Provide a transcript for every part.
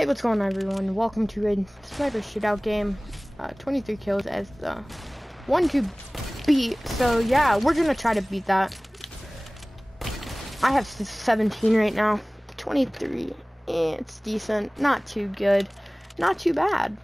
Hey, what's going on everyone? Welcome to a sniper shootout game. Uh, 23 kills as the one to beat. So yeah, we're gonna try to beat that. I have 17 right now. 23. Eh, it's decent. Not too good. Not too bad.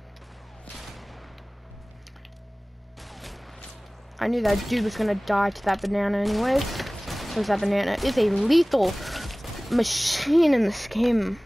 I knew that dude was gonna die to that banana anyways. Because that banana is a lethal machine in this game.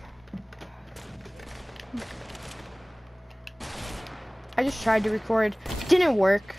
I just tried to record, didn't work.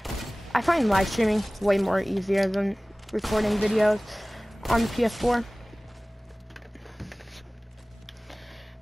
I find live streaming way more easier than recording videos on the PS4.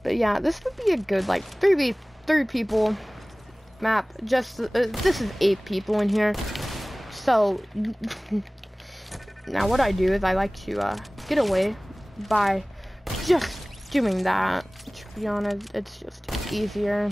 But yeah, this would be a good like 3v 3 people map. Just uh, this is 8 people in here. So now what I do is I like to uh, get away by just doing that. To be honest, it's just easier.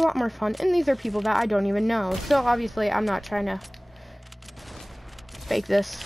A lot more fun. And these are people that I don't even know. So obviously I'm not trying to fake this.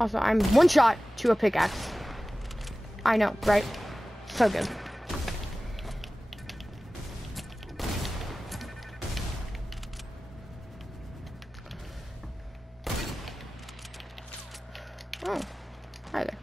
Also, I'm one shot to a pickaxe. I know, right? So good. Oh, hi there.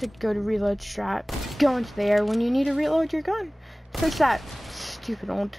Just go to reload strat. Go into the air when you need to reload your gun. Since that stupid old,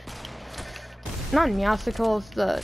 not Meowsicles, the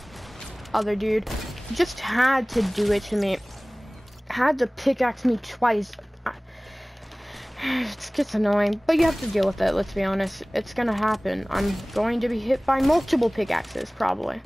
other dude, just had to do it to me. Had to pickaxe me twice. It's just annoying, but you have to deal with it, let's be honest. It's gonna happen. I'm going to be hit by multiple pickaxes, probably.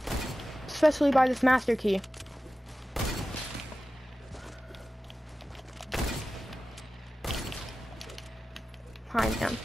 Especially by this master key. Hi, man.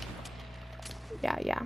Yeah, yeah.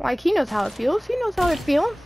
Like, he knows how it feels. He knows how it feels.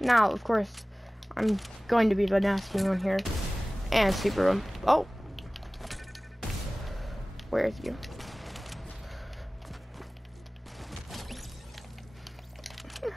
Now, of course, I'm going to be the nasty one here. And super room. Oh. Where is you?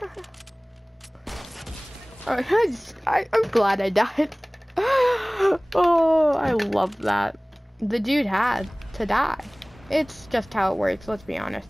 I, I, I'm glad I died. oh, I love that. The dude had to die. It's just how it works, let's be honest.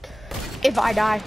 If I die,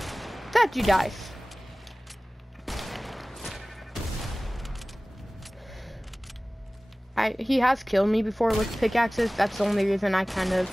that dude dies. I, he has killed me before with pickaxes. That's the only reason I kind of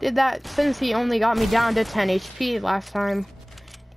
did that. Since he only got me down to 10 HP last time,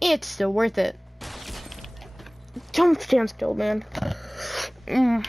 it's still worth it. Don't stand still, man. Mm.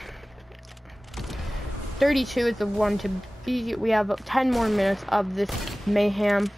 32 is the one to beat. We have 10 more minutes of this mayhem.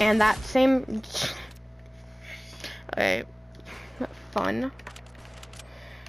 And that same... Okay. Fun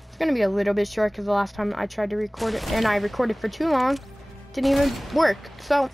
It's gonna be a little bit short because the last time I tried to record it and I recorded for too long, didn't even work. So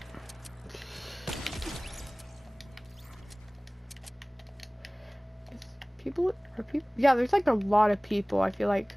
people are people yeah, there's like a lot of people I feel like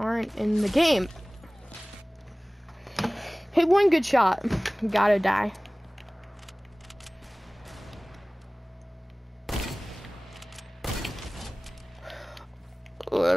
aren't in the game. Hit one good shot, gotta die.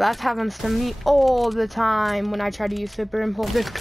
that happens to me all the time when I try to use super impulsive.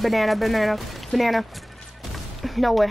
Banana, banana, banana. No way.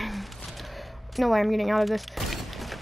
No way I'm getting out of this.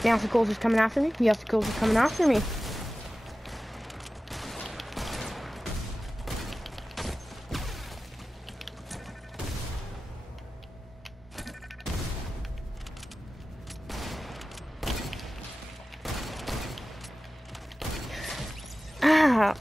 Meowsicles is coming after me. Meowsicles is coming after me.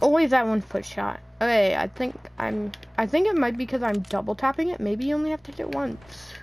Always that one foot shot. Okay, I think I'm, I think it might be because I'm double tapping it. Maybe you only have to hit it once.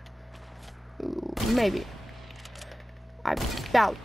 Ooh, maybe. I doubt.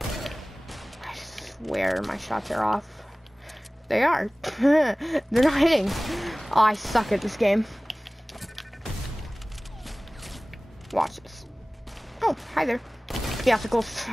I swear my shots are off. They are. They're not hitting. Oh, I suck at this game. Watch this. Oh, hi there. Theatricals.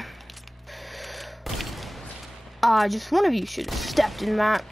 Ah, uh, just one of you should have stepped in that.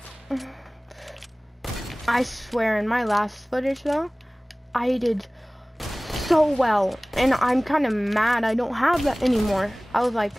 I swear, in my last footage, though, I did so well. And I'm kind of mad I don't have that anymore. I was like,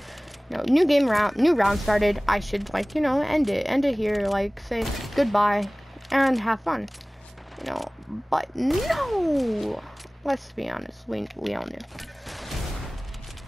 No, new game round, new round started. I should like, you know, end it, end it here, like say goodbye and have fun. You know, but no. Let's be honest, we we all knew.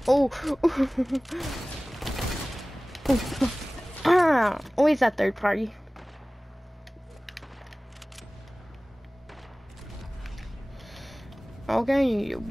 Oh. always that third party. Okay.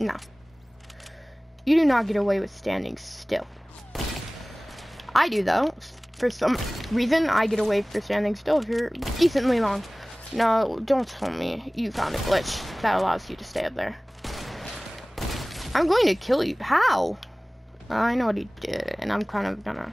No. You do not get away with standing still. I do though. For some reason, I get away for standing still you're decently long. No, don't tell me you found a glitch that allows you to stay up there. I'm going to kill you. How? I know what he did, and I'm kind of gonna...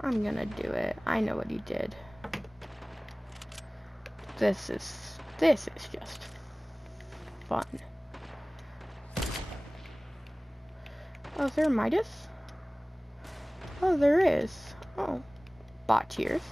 I'm gonna do it. I know what he did. This is... This is just fun. Oh, is there Midas? Oh, there is. Oh. Bot tears.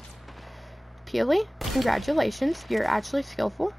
Peely, congratulations. You're actually skillful.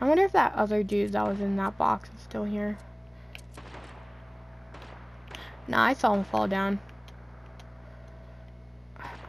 I wonder if that other dude that was in that box is here. Nah, I saw him fall down.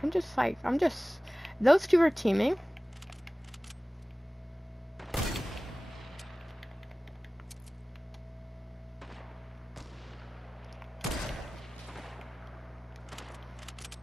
I'm just like, I'm just... Those two are teaming.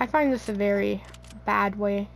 I find this a very bad way.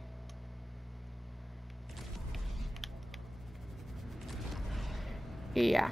Yeah.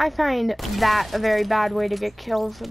I find that a very bad way to get kills,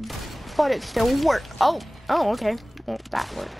but it still works. Oh, oh, okay. Well, that works.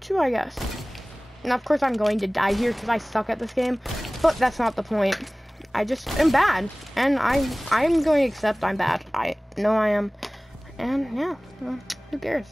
Too, I guess. And of course I'm going to die here because I suck at this game, but that's not the point. I just am bad, and I I'm going to accept I'm bad. I know I am, and yeah, well, who cares?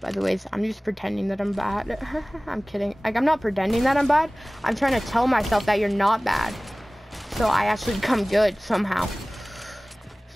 By the way, I'm just pretending that I'm bad. I'm kidding. Like, I'm not pretending that I'm bad. I'm trying to tell myself that you're not bad. So I actually come good somehow.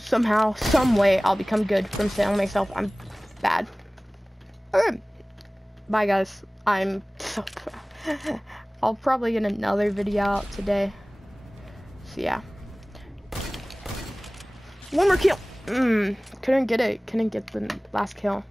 Somehow, some way, I'll become good from telling myself I'm bad. Okay. Bye, guys. I'm so I'll probably get another video out today. So, yeah. One more kill. Mmm. Couldn't get it. Couldn't get the last kill.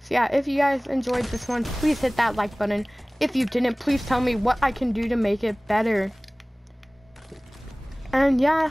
So yeah, if you guys enjoyed this one, please hit that like button. If you didn't, please tell me what I can do to make it better. And yeah,